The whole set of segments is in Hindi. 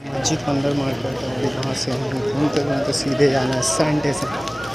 मस्जिद को अंदर मार्केट है यहाँ तो से हम घूमते घूमते सीधे जाना है संडे से।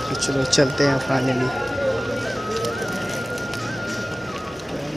तो चलो, चलते हैं फाइनली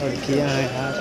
और किया है यार।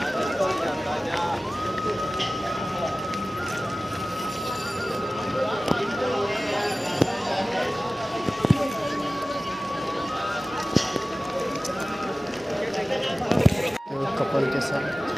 तो कपल के साथ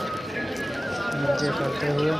मज़े करते हुए।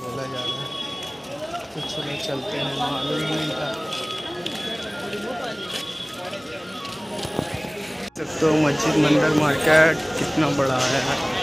बोला जा रहा है। कुछ नहीं चलते हैं, मालूम नहीं था। तो मस्जिद मंदिर मार्केट कितना बड़ा है?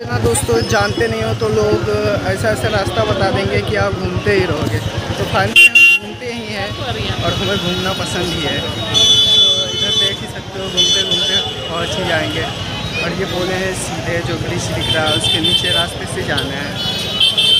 ना दोस्तों, जानते नहीं हो तो लोग ऐसा ऐसा रास्ता बता देंगे कि आप घूमते ही रहोगे। तो फाइनली हम घूमते ही हैं और हमें घूमना पसंद ही है। तो इधर देख ही सकते हो घूमते घूमते पहुँच ही जाएँगे। और ये बोले हैं, सीधे जो ब्रिज दिख रहा है, उसके नीचे रास्ते से जाना है।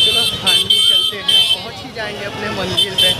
चलो फाइनली चलते हैं, पहुँच ही जाएँगे अपने मंजिल पे।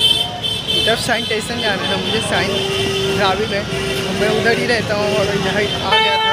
जब साइन स्टेशन जाना था मुझे साइन ट्राविल है तो मैं उधर ही रहता हूँ और यहाँ आ गया था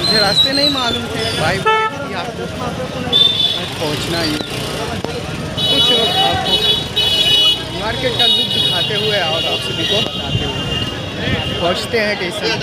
मुझे रास्ते नहीं मालूम थे। भाई कि पहुँचना ही कुछ आपको मार्केट का लुक दिखाते हुए और आप सभी को बताते हुए। पहुँचते हैं स्टेशन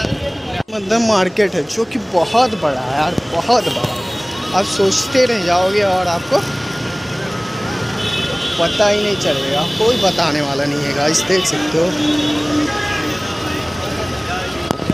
मतलब मार्केट है, जो कि बहुत बड़ा है यार, बहुत बड़ा। आप सोचते रह जाओगे और आपको पता ही नहीं चलेगा। कोई बताने वाला नहीं है गाइस देख सकते हो।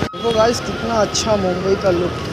देखो गाइस कितना अच्छा मुंबई का लुक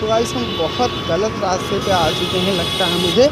तो गाइस हम बहुत गलत रास्ते पे आ चुके हैं, लगता है मुझे।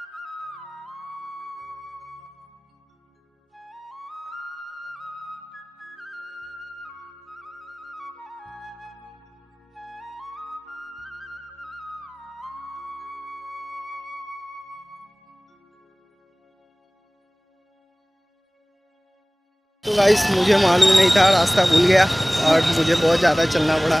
गाइस मुझे मालूम नहीं था, रास्ता भूल गया और मुझे बहुत ज़्यादा चलना पड़ा।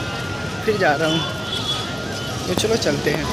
फिर जा रहा हूँ। तो चलो चलते हैं।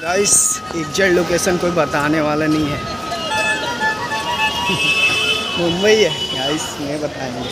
गाइस एग्जैक्ट लोकेशन कोई बताने वाला नहीं है। मुंबई है। गाइस नहीं बताएँगे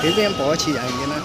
फिर भी हम पहुँच ही जाएँगे ना।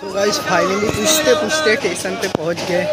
तो गाइस फाइनली पूछते पूछते स्टेशन पे पहुँच गए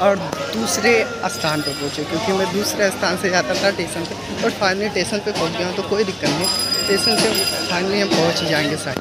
और दूसरे स्थान पे पहुँचे, क्योंकि मैं दूसरे स्थान से जाता था स्टेशन पे और फाइनली स्टेशन पे पहुँच गया तो कोई दिक्कत नहीं। स्टेशन से फाइनली हम पहुँच जाएँगे शायद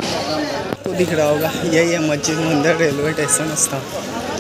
तो दिख रहा होगा, यही है मस्जिद मंदिर, रेलवे स्टेशन स्थान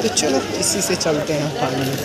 तो चलो, इसी से चलते हैं फाइनली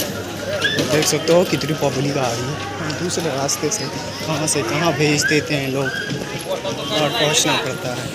तो देख सकते हो कितनी पब्लिक आ रही है। दूसरे रास्ते से, कहाँ से कहाँ भेज देते हैं लोग। और पहुँचना पड़ता है।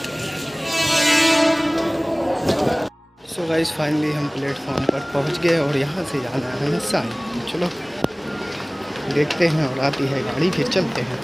सो गाइस फाइनली हम प्लेटफॉर्म पर पहुँच गए और यहाँ से जाना है साइन चलो, देखते हैं और आती है गाड़ी, फिर चलते हैं।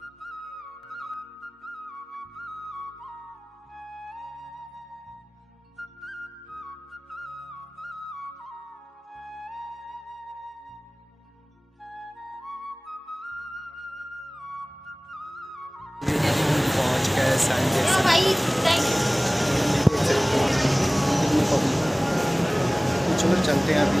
चलो चलते हैं अभी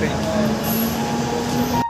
पे।